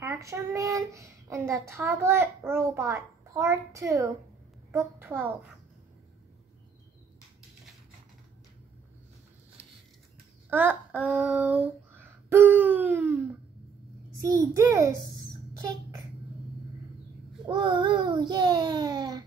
Action Man and the Tablet Robot, Part 2, Book 12. Uh oh. Boom! See this? Kick. Woo, yeah!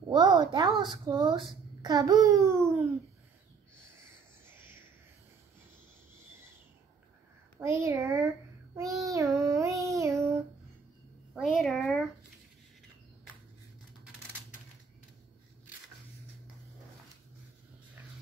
Whoa, that was close. Kaboom! Later. Later.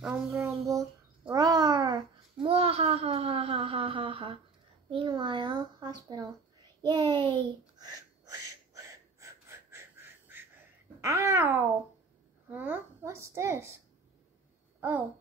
Rumble, rumble, roar. Mwahahahahaha. Meanwhile, hospital. Yay! Ow! Huh? What's this? Oh,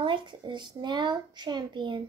Alex is now champion.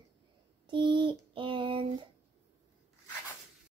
The end.